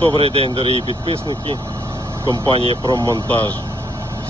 Добрий день, дорогі підписники. Компанія Проммонтаж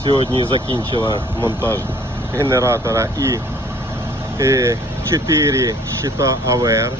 сьогодні закінчила монтаж генератора і е, 4 щита АВР,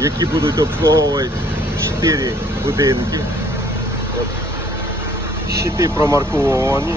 які будуть обслуговувати 4 будинки. Щити промарковані.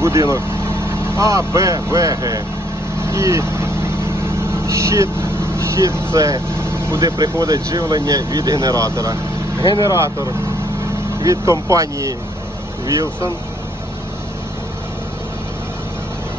Будинок А, Б, В, Г. І щит, щит С, куди приходить живлення від генератора. Генератор від компанії Wilson.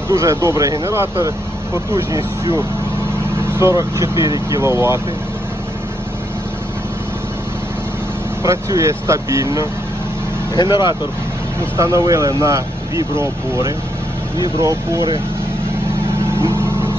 Дуже добрий генератор потужністю 44 кВт. Працює стабільно. Генератор встановили на віброопори. Віброопори.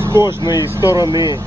З кожної сторони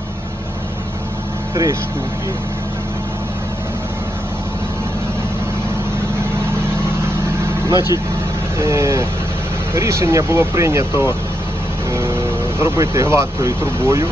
три штуки. Значить, е, рішення було прийнято е, зробити гладкою трубою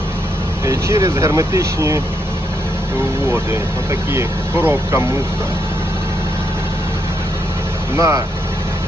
е, через герметичні води. Отакі коробка муфта на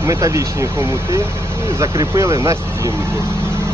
металічні хомути і закріпили на стінку.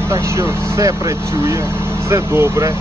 Так що все працює, все добре.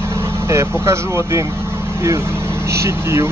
Покажу один із щитів.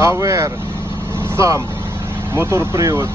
АВР сам моторпривод,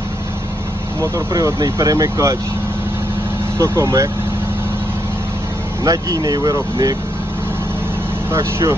моторприводний перемикач Сокомек, надійний виробник. Так що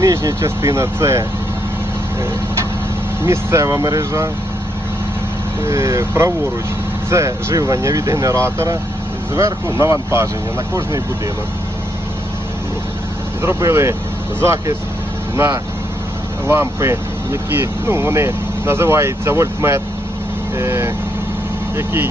нижня частина це е, місцева мережа, е, праворуч це живлення від генератора, зверху навантаження на кожний будинок. Зробили захист на лампи, які ну, вони називаються вольтмет, е, який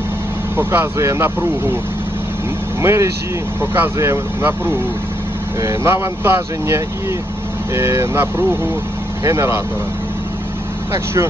показує напругу мережі, показує напругу е, навантаження і е, напругу генератора. Так що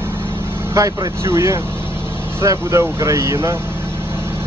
хай працює, все буде Україна.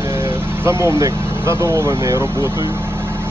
Е, Замовник задоволений роботою,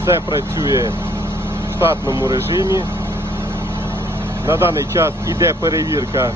все працює в штатному режимі. На даний час іде перевірка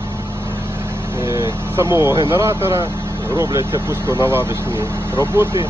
е, самого генератора, робляться пусконаладочні роботи.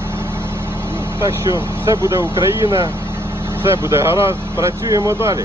Так що все буде Україна, все буде гаразд, працюємо далі.